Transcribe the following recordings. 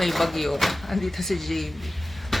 may bagyo. Andito si JB.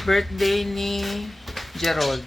Birthday ni Gerald.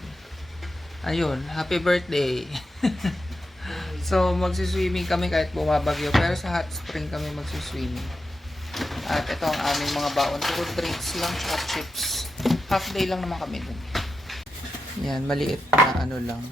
Ayun, happy birthday. so, magsiswimming kami kahit bumabagyo. Pero sa hot spring kami magsiswimming. At ito ang aming mga baon. Puro drinks lang, tsaka chips. Half day lang naman kami dun. Yan, maliit na ano lang.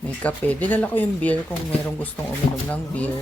May kape. Dinala ko yung beer kung merong gustong uminom ng beer.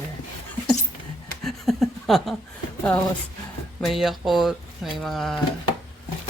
Tapos, may Yakult, may mga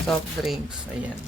soft drinks. Ayan.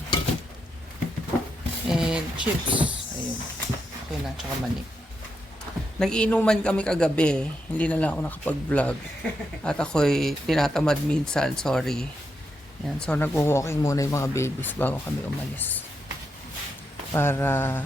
And chips. Ayun. Okay na, tsaka manik. Nag-inuman kami kagabi. Hindi na lang ako nakapag-vlog. At ako'y tinatamad minsan. Sorry. Yan. So, nag-walking muna yung mga babies bago kami umalis. Para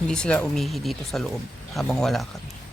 hindi sila umihi dito sa loob habang wala kami.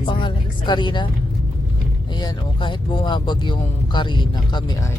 Ano pangalan? Karina? Ayan o, kahit bumabag yung Karina, kami ay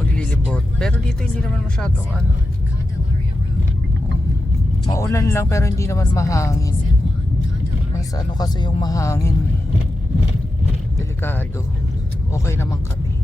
maglilibot. Pero dito hindi naman masyadong ano. Maulan lang pero hindi naman mahangin. Mas ano kasi yung mahangin. Delikado. Okay naman kami.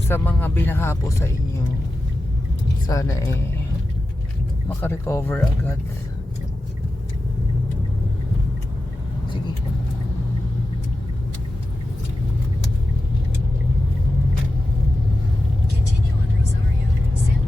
Sa mga binaha po sa inyo, sana eh makarecover agad. Sige. Continue on Rosario. San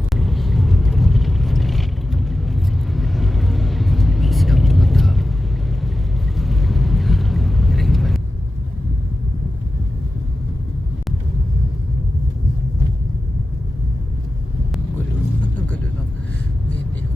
Busy ang mga tao. Ayun pala. Gulo. Ang gulo ng video.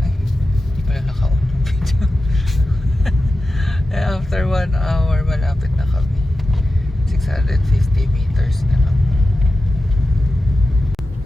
Ay, hindi pala naka-on yung video. Eh, After one hour, malapit na kami. 650 meters na lang.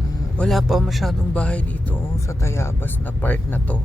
Ah, wala pa masyadong bahay dito oh, sa Tayabas na part na to.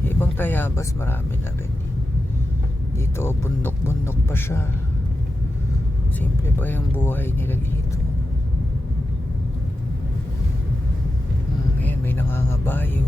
Ibang Tayabas marami na rin. Dito bundok-bundok pa siya. Simple pa yung buhay nila dito. Hmm, ayan, may nangangabayo.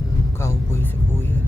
Hmm, cowboy si kuya.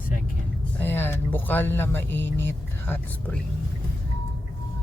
seconds. Ayan, bukal na mainit, hot spring.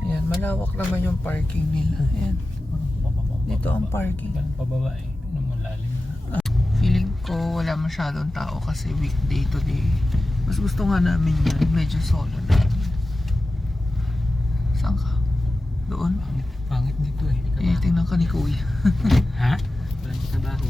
Ayan, malawak naman yung parking nila. Ayan, dito ang parking. Pababa eh. Ano malalim. Feeling ko wala masyadong tao kasi weekday today. Mas gusto nga namin yan. Medyo solo namin. Saan ka? Doon? Pangit, pangit dito eh. Eh, tingnan ka ni Kuya. Ha? Walang trabaho.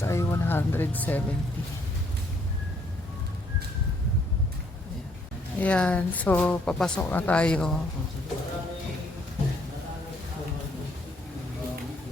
Entrance ay 170. Ayan. So papasok na tayo.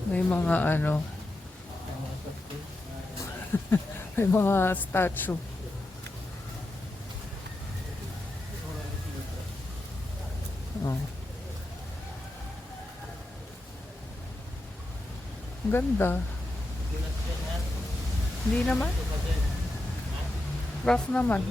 May mga ano, may mga statue. Oh. Ganda. Hindi naman. Rough naman.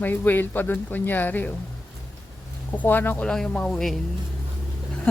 May whale pa doon kunyari oh. Kukuha ko lang yung mga whale.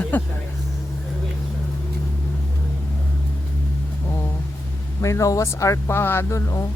oh. May Noah's Ark pa nga doon oh.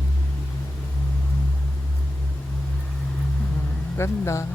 Ganda.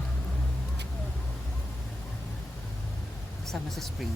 Kasama sa spring.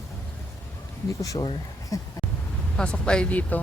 Hindi ko sure. Pasok tayo dito.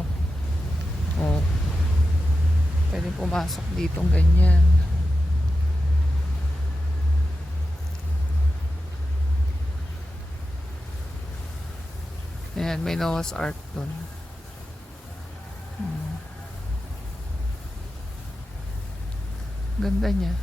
Oh. Pwede pumasok dito ganyan. Ayan, may Noah's Ark dun. Hmm. Ganda niya.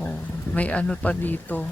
Oh, may ano pa dito.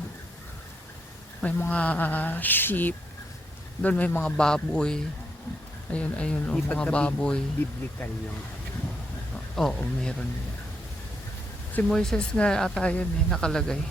May mga ah, sheep. Doon may mga baboy. Ayun, ayun, oh, mga baboy. Biblical yung Oo, meron niya. Si Moises nga ata yun eh, nakalagay.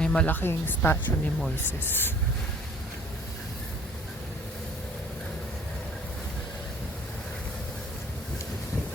May malaking statue ni Moises.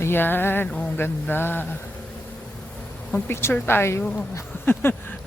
Ayan, oh, ang ganda. Mag-picture tayo.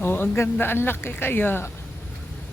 oh, ang ganda. Ang laki kaya.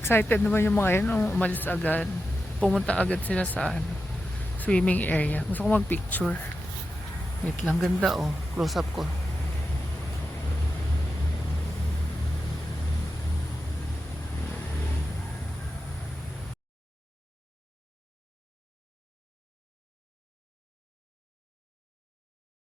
Excited naman yung mga yan. Oh, umalis agad. Pumunta agad sila sa ano, swimming area. Gusto ko mag-picture. Wait lang, ganda oh. Close up ko.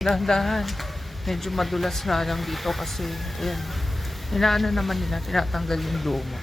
Dahan-dahan. Medyo madulas nga lang dito kasi, ayan, inaano naman nila, tinatanggal yung lumo.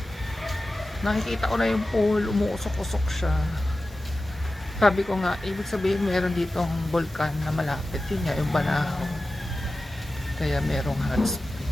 Nakikita ko na yung pool, umuusok-usok siya. Sabi ko nga, ibig sabihin meron ditong vulkan na malapit. Yun nga, yung Banahaw. Kaya merong hot spring.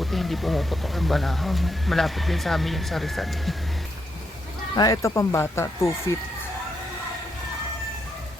Buti hindi pumuputok yung Banahaw. no? Malapit din sa amin yung sa Rizal. ah, ito pang bata, 2 feet.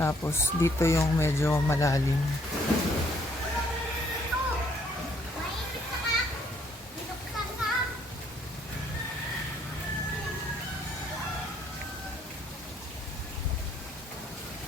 Tapos dito yung medyo malalim.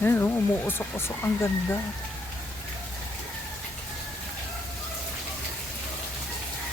Ayan, oh, umuusok-usok. Ang ganda.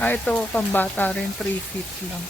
Ah, ito, pambata rin. 3 feet lang.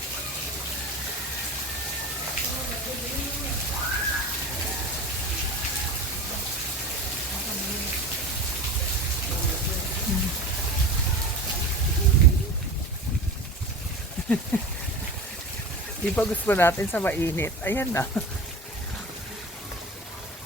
Di pa gusto natin sa mainit. Ayan na.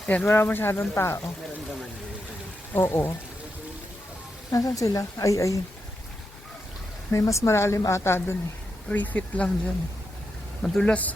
Yan, wala masyadong tao. Oo. Nasaan sila? Ay, ayun. May mas malalim ata dun. 3 feet lang dyan. Madulas.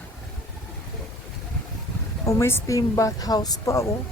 Oh, may steam bath house pa, oh.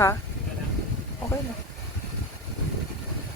Ha? Okay na.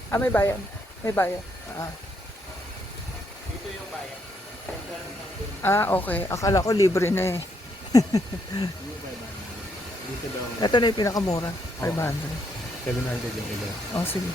Ah, may bayan. May bayan. Ah. Ah, okay. Akala ko libre na eh. Ito na yung pinakamura. 500. 700 yung ilo. Oh, sige.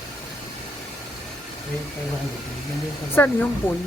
Saan yung pool?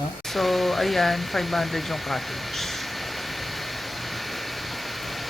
Ha? So, ayan, 500 yung cottage.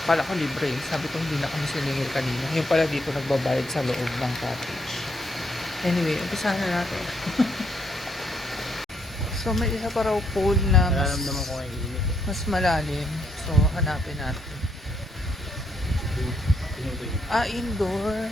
Kala ko libre. Sabi ko hindi na kami siningil kanina. Yung pala dito nagbabayad sa loob ng cottage. Anyway, umpisahan na natin. so, may isa pa raw pool na mas, Nararamdaman ko ngayon init. eh. mas malalim. So, hanapin natin. Ah, indoor.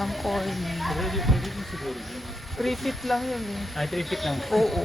Ang corny. Pwede, pwede din siguro yun. 3 feet lang yun eh. Ay, 3 feet lang. Oo.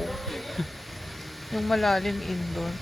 Yung malalim indoor.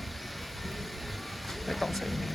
Ito ko sa inyo.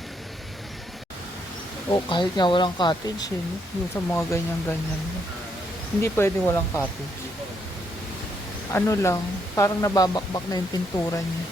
Oh, kahit nga walang cottage eh. no? Yung sa mga ganyan-ganyan. Hindi pwedeng walang cottage. Ano lang, parang nababakbak na yung pintura niya.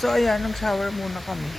So ayan, nag-shower muna kami.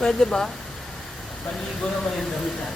Pwede ba? Panigo naman yung damit na.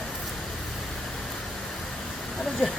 Ano dyan?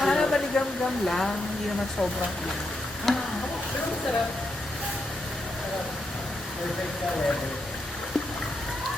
Ah, maligam-gam lang. Hindi naman sobrang init. Maligam-gam. Malinit siya.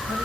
Ang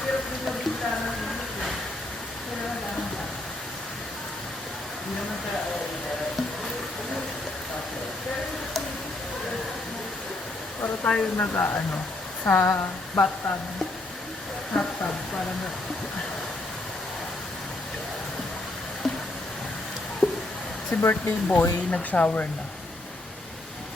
hirap din mabigla ng init eh. Kaya lang. Hindi naman kaya para tayo nag ano sa bathtub hot tub para na si birthday boy nag-shower na.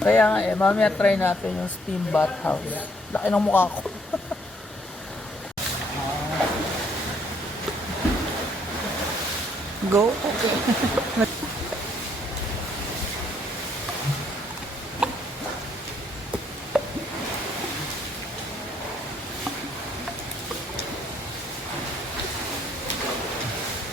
Kaya nga eh mamaya try natin yung steam bath house laki ng mukha ko. Go. okay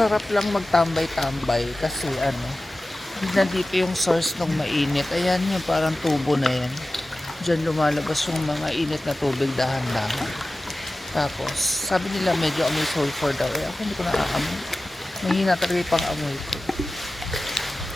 masarap lang magtambay-tambay kasi ano, nandito yung source ng mainit. Ayan yung parang tubo na yan. Diyan lumalabas yung mga init na tubig dahan-dahan. Tapos, sabi nila medyo amoy sulfur daw. Eh, ako hindi ko naaamoy. Mahina talaga yung pang-amoy ko.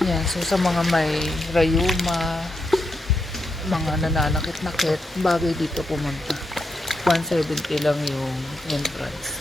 Yan, so sa mga may rayuma, mga nananakit-nakit, bagay dito pumunta. 170 lang yung entrance.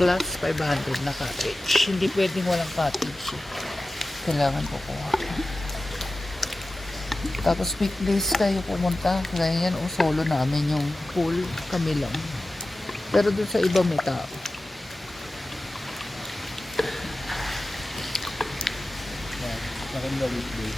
Plus 500 na cottage. Hindi pwedeng walang cottage. Kailangan kukuha. Tapos weekdays kayo pumunta. Kaya yan, o solo namin yung pool. Kami lang. Pero dun sa iba may tao. Maganda weekday.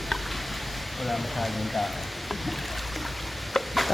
Wala masyadong tao.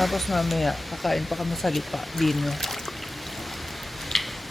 Tapos mamaya, kakain pa kami sa lipa. Dino.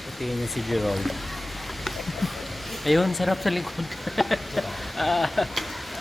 Pati niya si Gerald. Ayun, sarap sa likod. ah,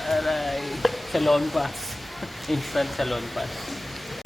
aray. Salon pass. Instant salon pass.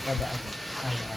Babaan. Tama.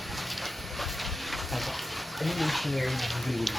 Tama. Ano yung share ng grill?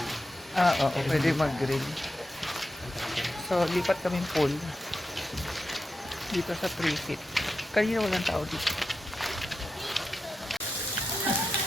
Ah, oo. Pwede mag-grill. So, lipat kami pool. Dito sa 3 feet. Kanina walang tao dito.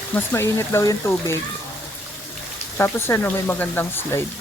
Mas mainit daw yung tubig. Tapos ano, may magandang slide.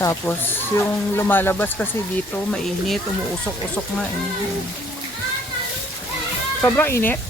Tapos, yung lumalabas kasi dito, mainit, umuusok-usok na eh. Sobrang init?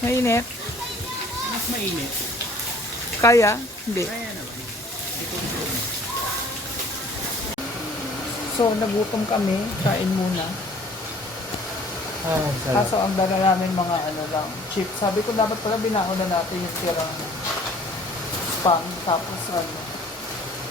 Mainit? Mas mainit. Kaya? Hindi. Kaya naman. So, nagutom kami. Kain muna. Ah, Kaso ang dala namin mga ano lang, chip. Sabi ko dapat pala binaon na natin yung tirang spam. Tapos ano,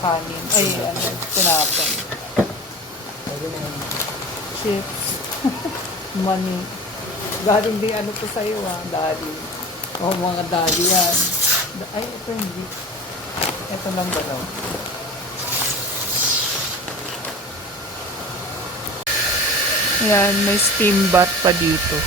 kanin. Ay, ano, tinapon. Chips. Money. Galing din ano to sa'yo ah, daddy. O mga daddy yan. Ay, ito hindi. Ito lang dalaw. Ayan, may steam bath pa dito.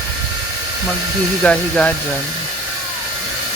Maghihiga-higa dyan.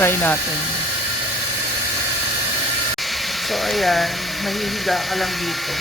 Try natin. So, ayan, mahihiga ka lang dito.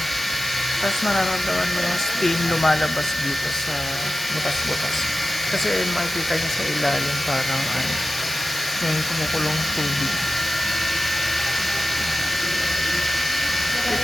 Tapos mararamdaman mo yung steam lumalabas dito sa butas-butas. Kasi ayun, makikita niya sa ilalim parang ano, may kumukulong tubig.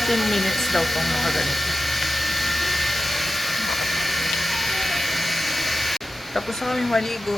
15 minutes daw pang nakaganito. Tapos na kami maligo.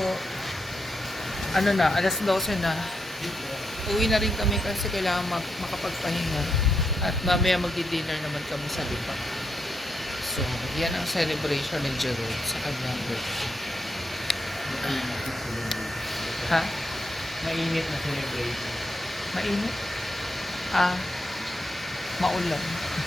Ano na, alas 12 na. Uwi na rin kami kasi kailangan mag- makapagpahinga. At mamaya magdi-dinner naman kami sa Lipa. So, yan ang celebration ni Jerome sa kanyang birthday. Ha? Mainit na celebration. Mainit? Ah, maulan.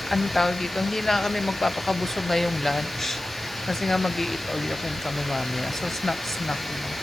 Anong tawag dito? Hindi na kami magpapakabusog ngayong lunch. Kasi nga mag eat all you can kami mamaya. So, snack-snack lang.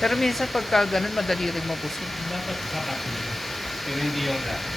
Pero minsan pagka ganun, madali rin mabusog. Dapat sapat mo. Pero hindi yung lahat.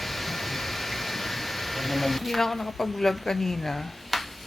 Naman. Hindi na ako nakapag-vlog kanina.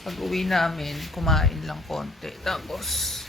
Pag uwi namin, kumain lang konti. Tapos,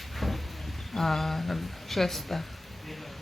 ah, nag-siesta.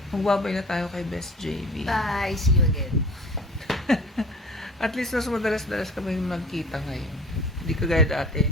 Magbabay na tayo kay Best JB. Bye! See you again. At least mas madalas-dalas kami nagkita ngayon. Hindi kagaya dati.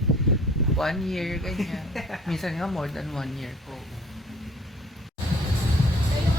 One year, ganyan. Minsan nga more than one year po.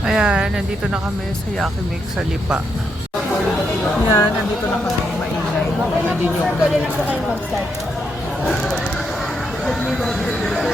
Ayan, nandito na kami sa Yakimik sa Lipa. Ayan, nandito na kami. Maingay. Hindi nyo ako ganun. Tara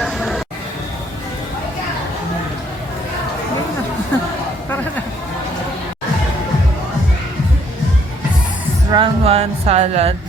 Round 1 salad.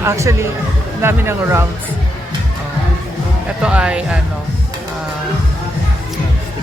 Actually, dami ng rounds. Oh. Ito ay ano, ah,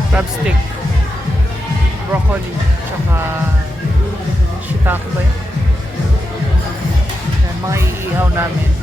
crab stick, broccoli, tsaka shiitake ba yun? Yan, mga iihaw namin.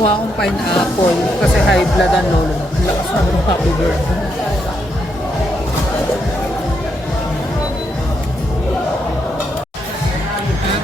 Kuha akong pineapple kasi high blood ang lolo. Ang lakas na ng happy birthday.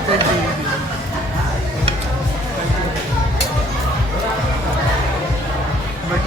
JB.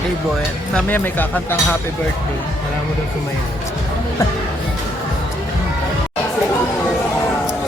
Hey boy, mamaya may kakantang happy birthday. Wala mo daw sumayaw.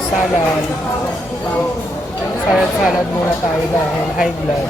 Salad. Salad, salad muna tayo dahil high blood.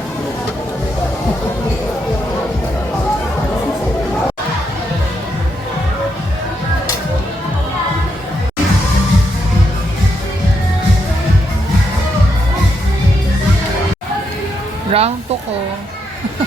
Round 2 ko.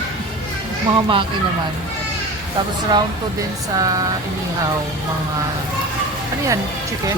mga maki naman. Tapos round 2 din sa inihaw. Mga, ano yan? Chicken?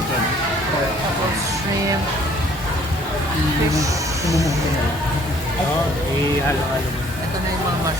Tapos shrimp. Fish. Oo, ihalo-halo mo. Ito na yung mga.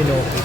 Tinoki.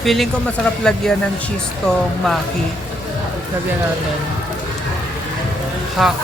Feeling ko masarap lagyan ng cheese tong maki. Lagyan natin. Hack.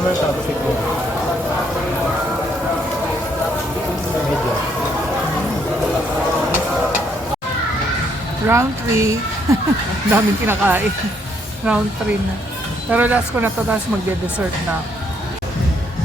Na tapos ito. Medyo. Round 3. Daming kinakain. Round 3 na. Pero last ko na to, tapos magde-dessert na.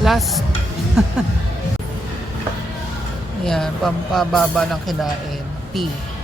Last. Yan, pampababa ng kinain. Tea.